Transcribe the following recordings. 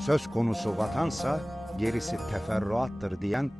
Söz konusu vatansa gerisi teferruattır diyen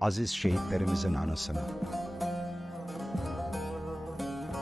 aziz şehitlerimizin anısına.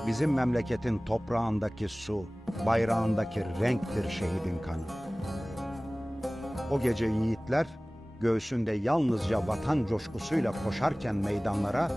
Bizim memleketin toprağındaki su, bayrağındaki renktir şehidin kanı. O gece yiğitler göğsünde yalnızca vatan coşkusuyla koşarken meydanlara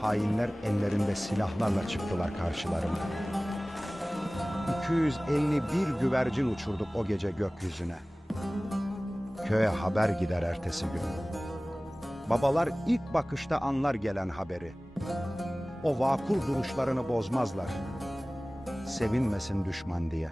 hainler ellerinde silahlarla çıktılar karşılarına. 251 güvercin uçurduk o gece gökyüzüne. Köye haber gider ertesi gün. Babalar ilk bakışta anlar gelen haberi. O vakur duruşlarını bozmazlar. Sevinmesin düşman diye.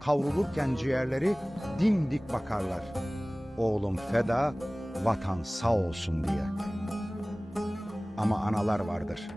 Kavrulurken ciğerleri dimdik bakarlar. Oğlum feda, vatan sağ olsun diye. Ama analar vardır.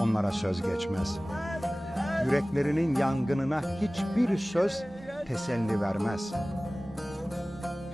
Onlara söz geçmez. Yüreklerinin yangınına hiçbir söz teselli vermez.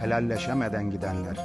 Helalleşemeden gidenler,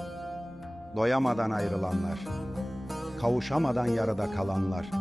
doyamadan ayrılanlar, kavuşamadan yarıda kalanlar,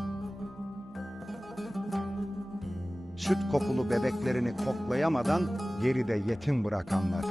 süt kokulu bebeklerini koklayamadan geride yetim bırakanlar,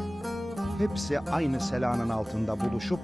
hepsi aynı selanın altında buluşup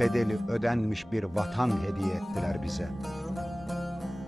bedeli ödenmiş bir vatan hediye ettiler bize.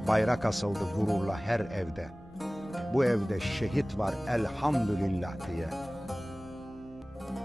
Bayrak asıldı gururla her evde. Bu evde şehit var elhamdülillah diye.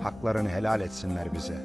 Haklarını helal etsinler bize.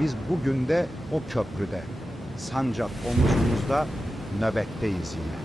Biz bugün de o köprüde, sancak omuzumuzda nöbetteyiz yine.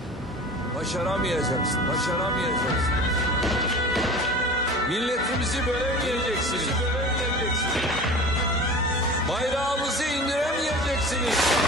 Başaramayacaksın, başaramayacaksın. Milletimizi bölemeyeceksiniz. Bayrağımızı indiremeyeceksiniz.